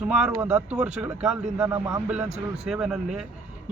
ಸುಮಾರು ಒಂದು ಹತ್ತು ವರ್ಷಗಳ ಕಾಲದಿಂದ ನಮ್ಮ ಆಂಬ್ಯುಲೆನ್ಸ್ಗಳ ಸೇವೆನಲ್ಲಿ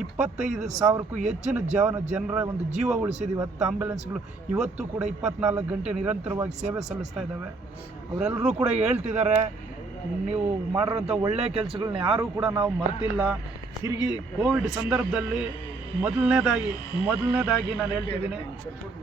ಇಪ್ಪತ್ತೈದು ಸಾವಿರಕ್ಕೂ ಹೆಚ್ಚಿನ ಜವನ ಜನರ ಒಂದು ಜೀವ ಉಳಿಸಿದ್ದೀವಿ ಹತ್ತು ಆಂಬ್ಯುಲೆನ್ಸ್ಗಳು ಇವತ್ತು ಕೂಡ ಇಪ್ಪತ್ನಾಲ್ಕು ಗಂಟೆ ನಿರಂತರವಾಗಿ ಸೇವೆ ಸಲ್ಲಿಸ್ತಾ ಇದ್ದಾವೆ. ಅವರೆಲ್ಲರೂ ಕೂಡ ಹೇಳ್ತಿದ್ದಾರೆ, ನೀವು ಮಾಡಿರೋಂಥ ಒಳ್ಳೆಯ ಕೆಲಸಗಳನ್ನ ಯಾರೂ ಕೂಡ ನಾವು ಮರ್ತಿಲ್ಲ. ತಿರುಗಿ ಕೋವಿಡ್ ಸಂದರ್ಭದಲ್ಲಿ ಮೊದಲನೇದಾಗಿ ಮೊದಲನೇದಾಗಿ ನಾನು ಹೇಳ್ತಿದ್ದೀನಿ,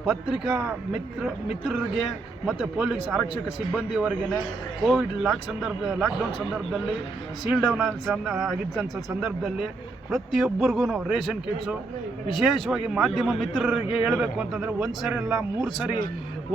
ಪತ್ರಿಕಾ ಮಿತ್ರ, ಮಿತ್ರರಿಗೆ ಮತ್ತು ಪೊಲೀಸ್ ಆರಕ್ಷಕ ಸಿಬ್ಬಂದಿಯವರೆಗೆ ಕೋವಿಡ್ ಲಾಕ್ ಸಂದರ್ಭ, ಲಾಕ್ಡೌನ್ ಸಂದರ್ಭದಲ್ಲಿ ಸೀಲ್ ಡೌನ್ ಸಂದ ಆಗಿದ್ದಂಥ ಸಂದರ್ಭದಲ್ಲಿ ಪ್ರತಿಯೊಬ್ಬರಿಗೂ ರೇಷನ್ ಕಿಟ್ಸು, ವಿಶೇಷವಾಗಿ ಮಾಧ್ಯಮ ಮಿತ್ರರಿಗೆ ಹೇಳಬೇಕು ಅಂತಂದರೆ ಒಂದು ಸರಿ ಅಲ್ಲ, ಮೂರು ಸರಿ,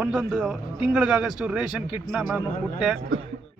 ಒಂದೊಂದು ತಿಂಗಳಿಗಾಗಷ್ಟು ರೇಷನ್ ಕಿಟ್ನ ನಾನು ಕೊಟ್ಟೆ.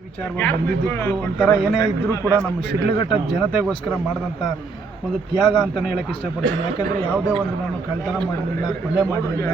ವಿಚಾರವಾಗಿ ಬಂದಿದ್ದು ಒಂಥರ ಏನೇ ಇದ್ದರೂ ಕೂಡ ನಮ್ಮ ಶಿಡ್ಲಘಟ್ಟ ಜನತೆಗೋಸ್ಕರ ಮಾಡಿದಂಥ ಒಂದು ತ್ಯಾಗ ಅಂತಲೇ ಹೇಳೋಕ್ಕೆ ಇಷ್ಟಪಡ್ತೀನಿ. ಯಾಕೆಂದರೆ ಯಾವುದೇ ಒಂದು ನಾನು ಕಳ್ತನ ಮಾಡಲಿಲ್ಲ ಕೊಲೆ ಮಾಡಲಿಲ್ಲ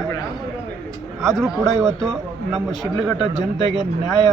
ಆದರೂ ಕೂಡ ಇವತ್ತು ನಮ್ಮ ಶಿಡ್ಲಘಟ್ಟ ಜನತೆಗೆ ನ್ಯಾಯ,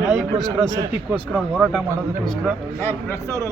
ನ್ಯಾಯಕ್ಕೋಸ್ಕರ ಸತ್ಯಕ್ಕೋಸ್ಕರ ಹೋರಾಟ ಮಾಡೋದಕ್ಕೋಸ್ಕರ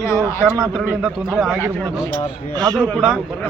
ಇದು ಕಾರಣಾಂತರಗಳಿಂದ ತೊಂದರೆ ಆಗಿರ್ಬೋದು. ಆದರೂ ಕೂಡ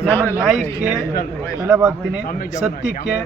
ನಾನು ನ್ಯಾಯಕ್ಕೆ ತಲೆಬಾಗ್ತೀನಿ, ಸತ್ಯಕ್ಕೆ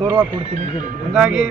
ಗೌರವ ಕೊಡ್ತೀನಿ. ಹಾಗಾಗಿ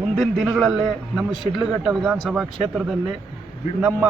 ಮುಂದಿನ ದಿನಗಳಲ್ಲಿ ನಮ್ಮ ಶಿಡ್ಲಘಟ್ಟ ವಿಧಾನಸಭಾ ಕ್ಷೇತ್ರದಲ್ಲಿ ನಮ್ಮ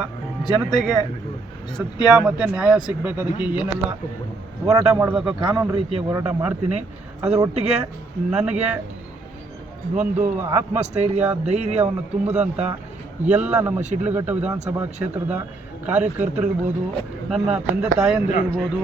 ಜನತೆಗೆ ಸತ್ಯ ಮತ್ತು ನ್ಯಾಯ ಸಿಗಬೇಕು ಅದಕ್ಕೆ ಏನೆಲ್ಲ ಹೋರಾಟ ಮಾಡಬೇಕು ಕಾನೂನು ರೀತಿಯ ಹೋರಾಟ ಮಾಡ್ತೀನಿ. ಅದರೊಟ್ಟಿಗೆ ನನಗೆ ಒಂದು ಆತ್ಮಸ್ಥೈರ್ಯ, ಧೈರ್ಯವನ್ನು ತುಂಬಿದಂಥ ಎಲ್ಲ ನಮ್ಮ ಶಿಡ್ಲಘಟ್ಟ ವಿಧಾನಸಭಾ ಕ್ಷೇತ್ರದ ಕಾರ್ಯಕರ್ತರಿರ್ಬೋದು, ನನ್ನ ತಂದೆ ತಾಯಂದಿರಿರ್ಬೋದು,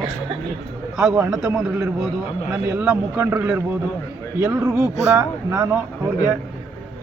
ಹಾಗೂ ಅಣ್ಣ ತಮ್ಮಂದ್ರಲ್ಲಿರ್ಬೋದು, ನನ್ನ ಎಲ್ಲ ಮುಖಂಡರುಗಳಿರ್ಬೋದು ಎಲ್ರಿಗೂ ಕೂಡ ನಾನು ಅವ್ರಿಗೆ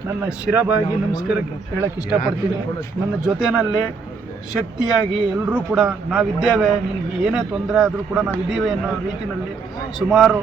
ನನ್ನ ಶಿರಬಾಗಿ ನಮಸ್ಕಾರ ಹೇಳಕ್ಕೆ ಇಷ್ಟಪಡ್ತೀನಿ. ನನ್ನ ಜೊತೆಯಲ್ಲಿ ಶಕ್ತಿಯಾಗಿ ಎಲ್ಲರೂ ಕೂಡ ನಾವಿದ್ದೇವೆ. ನಿನಗೆ ಏನೇ ತೊಂದರೆ ಆದರೂ ಕೂಡ ನಾವಿದ್ದೀವಿ ಅನ್ನೋ ರೀತಿಯಲ್ಲಿ ಸುಮಾರು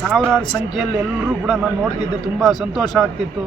ಸಾವಿರಾರು ಸಂಖ್ಯೆಯಲ್ಲಿ ಎಲ್ಲರೂ ಕೂಡ ನಾನು ನೋಡ್ತಿದ್ದೆ. ತುಂಬ ಸಂತೋಷ ಆಗ್ತಿತ್ತು.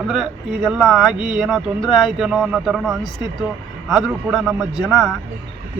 ಅಂದರೆ ಇದೆಲ್ಲ ಆಗಿ ಏನೋ ತೊಂದರೆ ಆಯ್ತೇನೋ ಅನ್ನೋ ಥರನೂ ಅನಿಸ್ತಿತ್ತು. ಆದರೂ ಕೂಡ ನಮ್ಮ ಜನ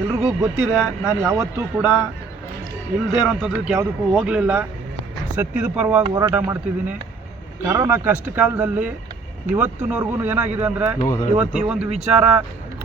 ಎಲ್ರಿಗೂ ಗೊತ್ತಿದೆ. ನಾನು ಯಾವತ್ತೂ ಕೂಡ ಇಲ್ಲದೇ ಇರೋಂಥದ್ದಕ್ಕೆ ಯಾವುದಕ್ಕೂ ಹೋಗಲಿಲ್ಲ. ಸತ್ಯದ ಪರವಾಗಿ ಹೋರಾಟ ಮಾಡ್ತಿದ್ದೀನಿ. ಕರೋನಾ ಕಷ್ಟ ಕಾಲದಲ್ಲಿ ಇವತ್ತಿನವರೆಗೂ ಏನಾಗಿದೆ ಅಂದರೆ ಇವತ್ತು ಈ ಒಂದು ವಿಚಾರ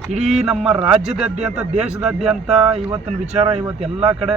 ಇಡೀ ನಮ್ಮ ರಾಜ್ಯದಾದ್ಯಂತ ದೇಶದಾದ್ಯಂತ ಇವತ್ತಿನ ವಿಚಾರ ಇವತ್ತು ಎಲ್ಲ ಕಡೆ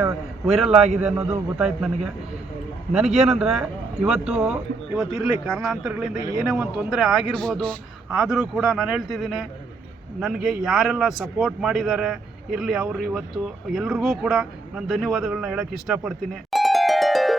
ವೈರಲ್ ಆಗಿದೆ ಅನ್ನೋದು ಗೊತ್ತಾಯ್ತು ನನಗೆ. ನನಗೇನೆಂದರೆ, ಇವತ್ತು ಇವತ್ತು ಇರಲಿ, ಕಾರಣಾಂತರಗಳಿಂದ ಏನೇ ಒಂದು ತೊಂದರೆ ಆಗಿರ್ಬೋದು, ಆದರೂ ಕೂಡ ನಾನು ಹೇಳ್ತಿದ್ದೀನಿ, ನನಗೆ ಯಾರೆಲ್ಲ ಸಪೋರ್ಟ್ ಮಾಡಿದ್ದಾರೆ, ಇರಲಿ, ಅವರು ಇವತ್ತು ಎಲ್ರಿಗೂ ಕೂಡ ನಾನು ಧನ್ಯವಾದಗಳನ್ನ ಹೇಳೋಕ್ಕೆ ಇಷ್ಟಪಡ್ತೀನಿ.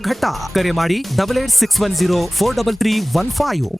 घट्टा करेमाड़ी double eight six one zero four double three one five